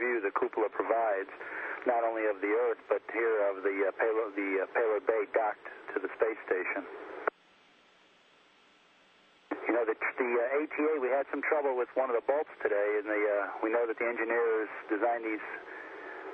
view the cupola provides, not only of the Earth, but here of the uh, payload, the uh, payload bay docked to the space station. You know, the, the uh, ATA, we had some trouble with one of the bolts today, and the, uh, we know that the engineers designed these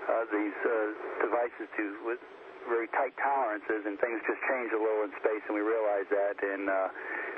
uh, these uh, devices to with very tight tolerances, and things just changed a little in space, and we realized that, and uh,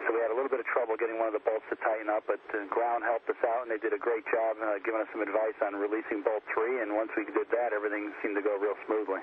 so we had a little bit of trouble getting one of the bolts to tighten up, but uh, ground helped us out, and they did a great job uh, giving us some advice on releasing bolt three, and once we did that, everything seemed to go real smoothly.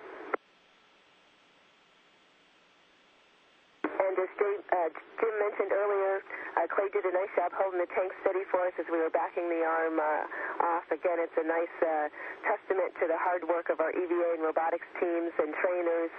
As Jim, uh, Jim mentioned earlier, uh, Clay did a nice job holding the tank steady for us as we were backing the arm uh, off. Again, it's a nice uh, testament to the hard work of our EVA and robotics teams and trainers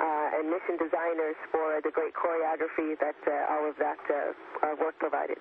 uh, and mission designers for the great choreography that uh, all of that uh, work provided.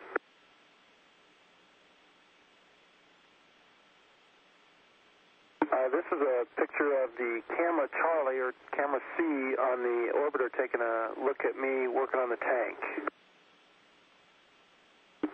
Uh, this is a picture of the camera Charlie or camera C on the orbiter taking a look at me working on the tank.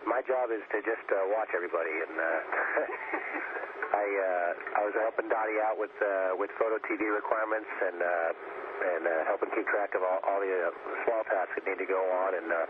My job is to just uh, watch everybody, and uh, I uh, I was helping Dottie out with uh, with photo TV requirements and uh, and uh, helping keep track of all, all the uh, small tasks that need to go on and. Uh,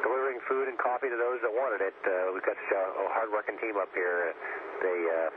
delivering food and coffee to those that wanted it. Uh, we've got such a, a hard-working team up here. They uh,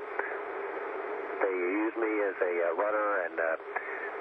they use me as a uh, runner and uh,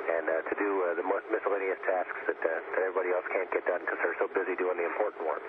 and uh, to do uh, the miscellaneous tasks that, uh, that everybody else can't get done because they're so busy doing the important work.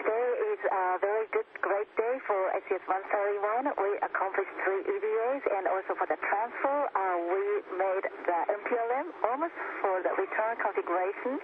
Today is a very good, great day for STS-131. We accomplished three EVAs, and also for the transfer, uh, we made the MPLM almost for the return configuration.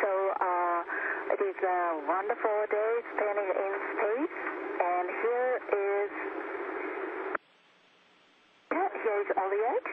So uh, it is a wonderful day spending in space, and here is here is Elliot.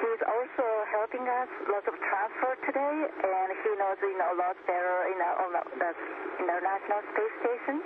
He's also helping us lots of transfer today, and he knows you know a lot better in know on the, the International Space Station.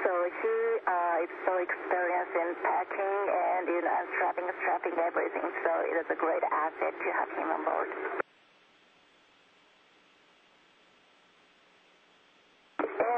So he uh, is so experienced in packing and in unstrapping, strapping everything. So it is a great asset to have him on board.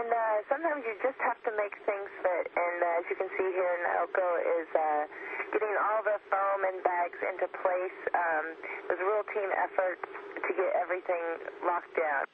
And uh, sometimes you just have to make things fit. And uh, as you can see here, Naoko is uh, getting all the foam and bags into place. Um, it was a real team effort to get everything locked down.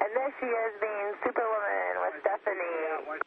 And there she is being Superwoman with Stephanie.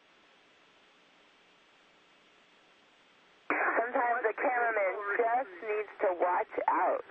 Sometimes the cameraman just needs to watch out.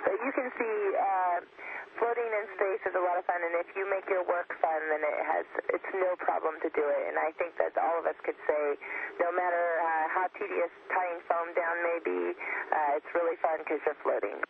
But you can see uh, floating in space is a lot of fun, and if you make your work fun, then it has it's no problem to do it. And I think that all of us could say, no matter uh, how tedious tying foam down may be, uh, it's really fun because you're floating.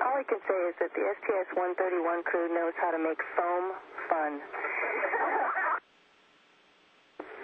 All I can say is that the STS-131 crew knows how to make foam fun.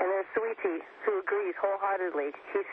and there's Sweetie, who agrees wholeheartedly. He's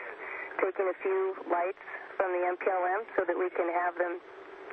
taking a few lights from the MPLM so that we can have them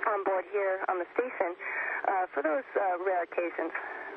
on board here on the station uh, for those uh, rare occasions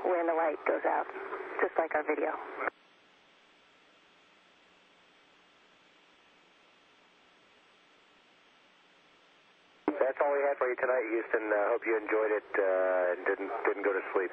when the light goes out, just like our video. That's all we had for you tonight, Houston. I uh, hope you enjoyed it uh, and didn't didn't go to sleep.